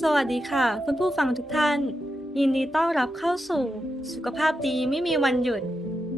สวัสดีค่ะ คุณผู้ฟังทุกท่าน ยินดีต้อนรับเข้าสู่ สุขภาพดีไม่มีวันหยุด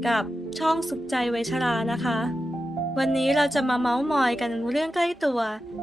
กับช่องสุขใจไวชรานะคะ วันนี้เราจะมาเมาส์มอยกันเรื่องใกล้ตัว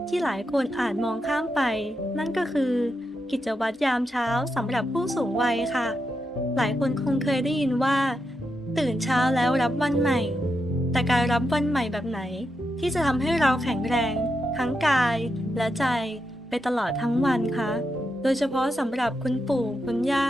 ที่หลายคนอาจมองข้ามไป นั่นก็คือ กิจวัตรยามเช้าสำหรับผู้สูงวัยค่ะ หลายคนคงเคยได้ยินว่า ตื่นเช้าแล้วรับวันใหม่ แต่การรับวันใหม่แบบไหน ที่จะทำให้เราแข็งแรง ทั้งกายและใจ ไปตลอดทั้งวันคะ โดยเฉพาะสำหรับคุณปู่ คุณย่า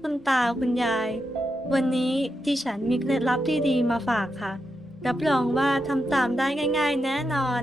คุณตา คุณยาย วันนี้ดิฉันมีเคล็ดลับที่ดีมาฝากค่ะ รับรองว่าทำตามได้ง่าย ๆ แน่นอน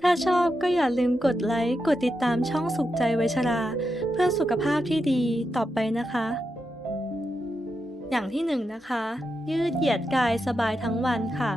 ถ้าชอบก็อย่าลืมกดไลค์ กดติดตามช่องสุขใจไวชรา เพื่อสุขภาพที่ดีต่อไปนะคะ อย่างที่หนึ่งนะคะ ยืดเหยียดกายสบายทั้งวันค่ะ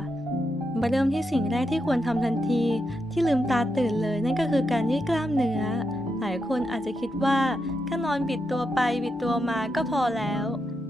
มาเริ่มที่สิ่งแรกที่ควรทำทันที ที่ลืมตาตื่นเลยนั่นก็คือการยืดกล้ามเนื้อ หลายคนอาจจะคิดว่าแค่นอนบิดตัวไปบิดตัวมาก็พอแล้ว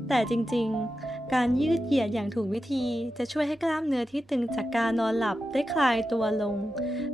แต่จริงๆ การยืดเหยียดอย่างถูกวิธีจะช่วยให้กล้ามเนื้อที่ตึงจากการนอนหลับได้คลายตัวลง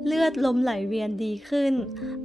เลือดลมไหลเวียนดีขึ้น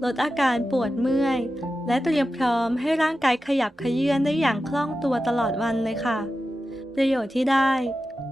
ลดอาการปวดเมื่อย และเตรียมพร้อมให้ร่างกายขยับขยื่นได้อย่างคล่องตัวตลอดวันเลยค่ะ ประโยชน์ที่ได้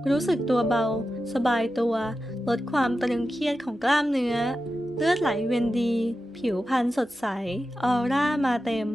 รู้สึกตัวเบา สบายตัว ลดความตรึงเครียดของกล้ามเนื้อ เลือดไหลเวียนดี ผิวพรรณสดใส ออร่ามาเต็ม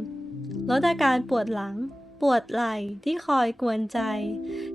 ลดอาการปวดหลัง ปวดไหล่ที่คอยกวนใจ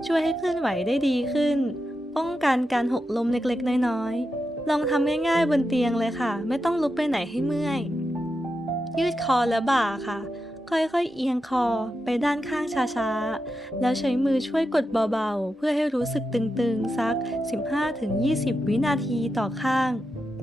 ช่วยให้เคลื่อนไหวได้ดีขึ้น ป้องกันการหกล้มเล็กๆ น้อยๆ ลองทำง่ายๆบนเตียงเลยค่ะ ไม่ต้องลุกไปไหนให้เมื่อย ยืดคอและบ่าค่ะ ค่อยๆเอียงคอไปด้านข้างช้าๆ แล้วใช้มือช่วยกดเบาๆ เพื่อให้รู้สึกตึงๆ สัก 15-20 วินาทีต่อข้าง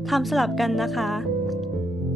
ทำสลับกันนะคะ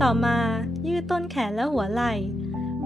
ต่อมายืดต้นแขนและหัวไหล่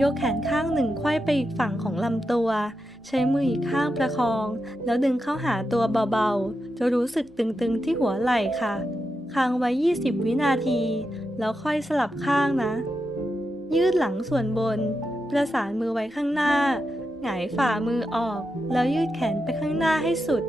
ยกแขนข้างหนึ่งไขว้ไปอีกฝั่งของลำตัว ใช้มืออีกข้างประคอง แล้วดึงเข้าหาตัวเบาๆ จะรู้สึกตึงๆ ที่หัวไหล่ค่ะ ค้างไว้ 20 วินาที แล้วค่อยสลับข้างนะ ยืดหลังส่วนบน ประสานมือไว้ข้างหน้า หงายฝ่ามือออก แล้วยืดแขนไปข้างหน้าให้สุด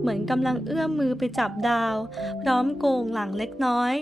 เหมือนกำลังเอื้อมมือไปจับดาว พร้อมโกงหลังเล็กน้อย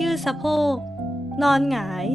ยืดสะโพก นอนหงาย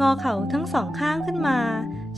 งอเข่าทั้งสองข้างขึ้นมา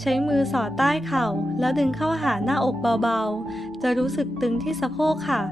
ใช้มือสอดใต้เข่า แล้วดึงเข้าหาหน้าอกเบาๆ จะรู้สึกตึงที่สะโพกค่ะ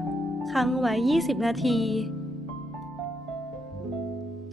ค้างไว้ 20 นาที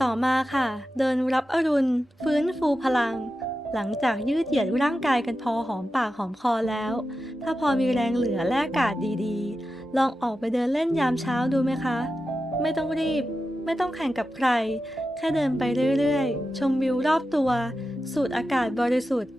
ต่อมาค่ะ เดินรับอรุณ ฟื้นฟูพลัง หลังจากยืดเหยียดร่างกายกันพอหอมปากหอมคอแล้ว ถ้าพอมีแรงเหลือและอากาศดีๆ ลองออกไปเดินเล่นยามเช้าดูไหมคะ ไม่ต้องรีบ ไม่ต้องแข่งกับใคร แค่เดินไปเรื่อยๆ ชมวิวรอบตัว สูดอากาศบริสุทธิ์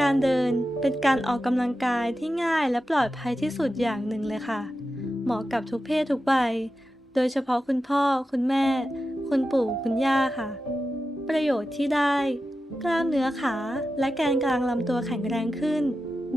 การเดินเป็นการออกกำลังกายที่ง่ายและปลอดภัยที่สุดอย่างหนึ่งเลยค่ะ เหมาะกับทุกเพศทุกวัย โดยเฉพาะคุณพ่อคุณแม่ คุณปู่คุณย่าค่ะ ประโยชน์ที่ได้ กล้ามเนื้อขาและแกนกลางลำตัวแข็งแรงขึ้น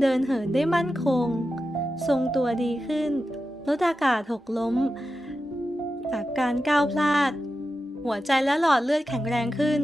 เดินเหินได้มั่นคง ทรงตัวดีขึ้นลดอากาศหกล้ม จากการก้าวพลาด หัวใจและหลอดเลือดแข็งแรงขึ้น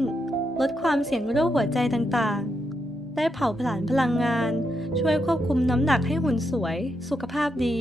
ลดความเสี่ยงโรคหัวใจต่างๆ ได้เผาผลาญพลังงาน ช่วยควบคุมน้ำหนักให้หุ่นสวย สุขภาพดี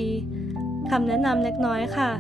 คำแนะนำเล็กน้อยค่ะ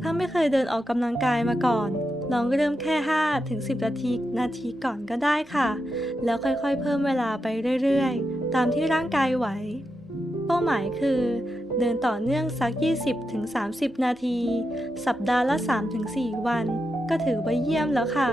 ถ้าไม่เคยเดินออกกำลังกายมาก่อน ลองเริ่มแค่ 5 ถึง 10 นาทีนาทีก่อนก็ได้ค่ะ แล้วค่อยๆ เพิ่มเวลาไปเรื่อยๆ ตามที่ร่างกายไหว เป้าหมายคือ เดินต่อเนื่องสัก 20ถึง30 นาที สัปดาห์ละ3ถึง4วัน ก็ถือว่าเยี่ยมแล้วค่ะ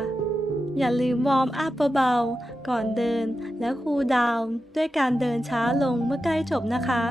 อย่าลืมวอร์มอัพเบาๆ ก่อนเดินและคูลดาวน์ด้วยการเดินช้าลงเมื่อใกล้จบนะคะ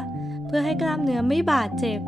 เพื่อให้กล้ามเนื้อไม่บาดเจ็บ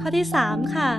ข้อที่ 3 ค่ะ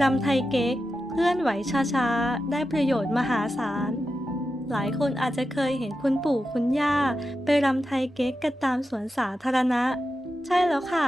รำไทยเก๊ก เคลื่อนไหวช้าๆ ได้ประโยชน์มหาศาล หลายคนอาจจะเคยเห็นคุณปู่คุณย่า ไปรำไทยเก๊กกันตามสวนสาธารณะ ใช่แล้วค่ะ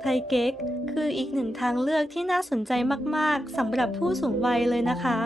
ไทยเก๊กคืออีกหนึ่งทางเลือกที่น่าสนใจมากๆสำหรับผู้สูงวัยเลยนะคะ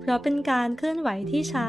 เพราะเป็นการเคลื่อนไหวที่ช้า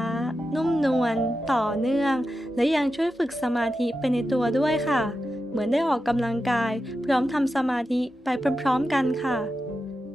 นุ่มนวลต่อเนื่อง และยังช่วยฝึกสมาธิไปในตัวด้วยค่ะ เหมือนได้ออกกำลังกาย พร้อมทำสมาธิไปพร้อมๆกันค่ะ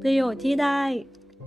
ประโยชน์ที่ได้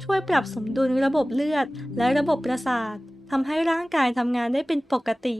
ช่วยปรับสมดุลระบบเลือด และระบบประสาททำให้ร่างกายทำงานได้เป็นปกติ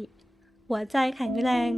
หัวใจแข็งแรง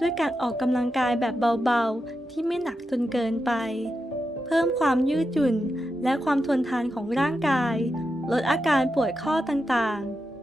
ด้วยการออกกำลังกายแบบเบาๆ ที่ไม่หนักจนเกินไป เพิ่มความยืดหยุ่นและความทนทานของร่างกาย ลดอาการปวดข้อต่าง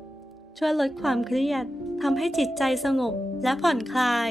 ๆ ช่วยลดความเครียดทำให้จิตใจสงบและผ่อนคลาย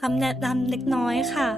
คำแนะนำเล็กน้อยค่ะ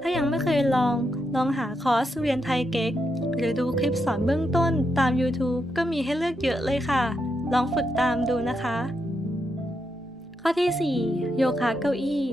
ถ้ายังไม่เคยลอง ลองหาคอร์สเรียนไทยเก๊ก หรือดูคลิปสอนเบื้องต้นตาม YouTube ก็มีให้เลือกเยอะเลยค่ะ ลองฝึกตามดูนะคะ ข้อที่ 4 โยคะเก้าอี้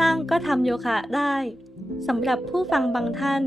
นั่งก็ทำโยคะได้สำหรับผู้ฟังบางท่าน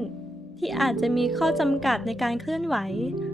ที่อาจจะมีข้อจำกัดในการเคลื่อนไหว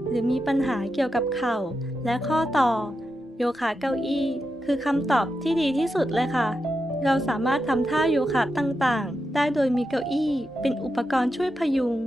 หรือมีปัญหาเกี่ยวกับเข่า และข้อต่อ โยคะเก้าอี้ คือคำตอบที่ดีที่สุดเลยค่ะ เราสามารถทำท่าโยคะต่างๆ ได้โดยมีเก้าอี้ เป็นอุปกรณ์ช่วยพยุง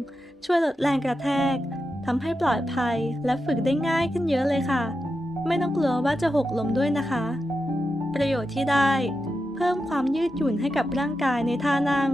ช่วยลดแรงกระแทกทำให้ปลอดภัยและฝึกได้ง่ายขึ้นเยอะเลยค่ะ ไม่ต้องกลัวว่าจะหกล้มด้วยนะคะ ประโยชน์ที่ได้ เพิ่มความยืดหยุ่นให้กับร่างกายในท่านั่ง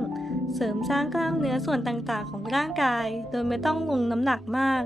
เสริมสร้างกล้ามเนื้อส่วนต่างๆ ของร่างกาย โดยไม่ต้องลงน้ำหนักมาก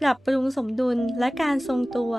ปรับปรุงสมดุลและการทรงตัว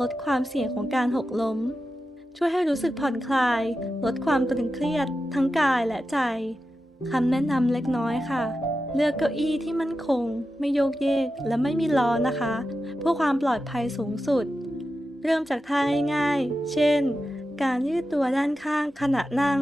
ลดความเสี่ยงของการหกล้ม ช่วยให้รู้สึกผ่อนคลาย ลดความตึงเครียด ทั้งกายและใจคำแนะนำเล็กน้อยค่ะ เลือกเก้าอี้ที่มั่นคง ไม่โยกเยก และไม่มีล้อนะคะ เพื่อความปลอดภัยสูงสุด เริ่มจากท่าง่ายๆ เช่น การยืดตัวด้านข้างขณะนั่ง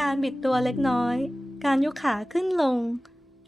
การบิดตัวเล็กน้อย การยกขาขึ้นลง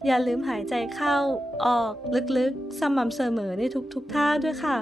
อย่าลืมหายใจเข้า ออกลึกๆ สม่ำเสมอในทุกๆท่าด้วยค่ะ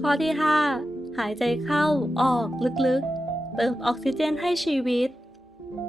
ข้อที่ 5 หายใจเข้าออกลึกๆ เติมออกซิเจนให้ชีวิต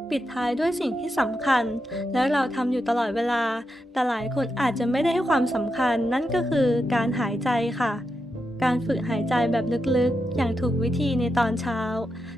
ปิดท้ายด้วยสิ่งที่สำคัญ และเราทำอยู่ตลอดเวลา แต่หลายคนอาจจะไม่ได้ให้ความสำคัญ นั่นก็คือการหายใจค่ะ การฝึกหายใจแบบลึกๆ อย่างถูกวิธีในตอนเช้า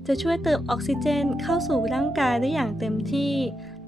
จะช่วยเติมออกซิเจนเข้าสู่ร่างกายได้อย่างเต็มที่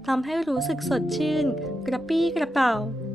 ทำให้รู้สึกสดชื่น กระปี้กระเป๋า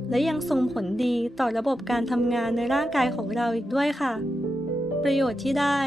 และยังส่งผลดีต่อระบบการทำงานในร่างกายของเราอีกด้วยค่ะ ประโยชน์ที่ได้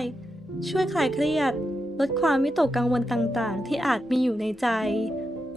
ช่วยคลายเครียด ลดความวิตกกังวลต่างๆ ที่อาจมีอยู่ในใจ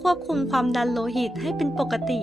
ควบคุมความดันโลหิตให้เป็นปกติ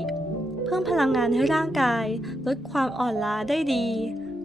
เพิ่มพลังงานให้ร่างกาย ลดความอ่อนล้าได้ดี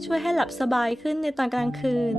ช่วยให้หลับสบายขึ้นในตอนกลางคืน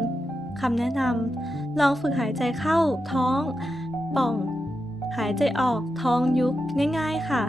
คำแนะนำลองฝึกหายใจเข้าท้อง ป่อง หายใจออกท้องยุบง่าย ๆค่ะ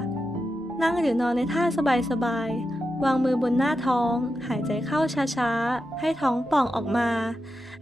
นั่งหรือนอนในท่าสบายๆวางมือบนหน้าท้อง หายใจเข้าช้าๆ ให้ท้องป่องออกมา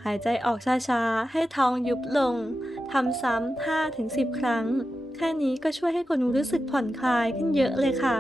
หายใจออกช้าๆ ให้ท้องยุบลง ทำซ้ำ5-10 ครั้ง แค่นี้ก็ช่วยให้คุณรู้สึกผ่อนคลายขึ้นเยอะเลยค่ะ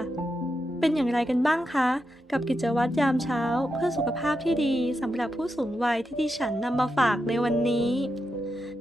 เป็นอย่างไรกันบ้างคะ กับกิจวัตรยามเช้าเพื่อสุขภาพที่ดีสำหรับผู้สูงวัยที่ดิฉันนำมาฝากในวันนี้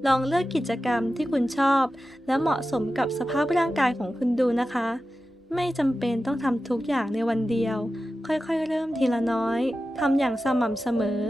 ลองเลือกกิจกรรมที่คุณชอบ และเหมาะสมกับสภาพร่างกายของคุณดูนะคะ ไม่จำเป็นต้องทำทุกอย่างในวันเดียว ค่อยๆ เริ่มทีละน้อยทำอย่างสม่ำเสมอ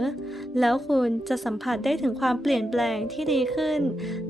แล้วคุณจะสัมผัสได้ถึงความเปลี่ยนแปลงที่ดีขึ้น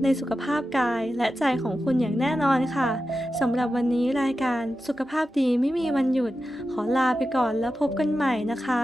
ในสุขภาพกายและใจของคุณอย่างแน่นอนค่ะสำหรับวันนี้รายการสุขภาพดีไม่มีวันหยุด ขอลาไปก่อนแล้วพบกันใหม่นะคะ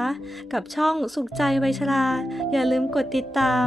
กับช่องสุขใจวัยชรา อย่าลืมกดติดตาม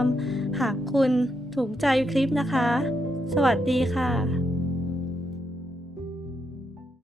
หากคุณถูกใจคลิปนะคะ สวัสดีค่ะ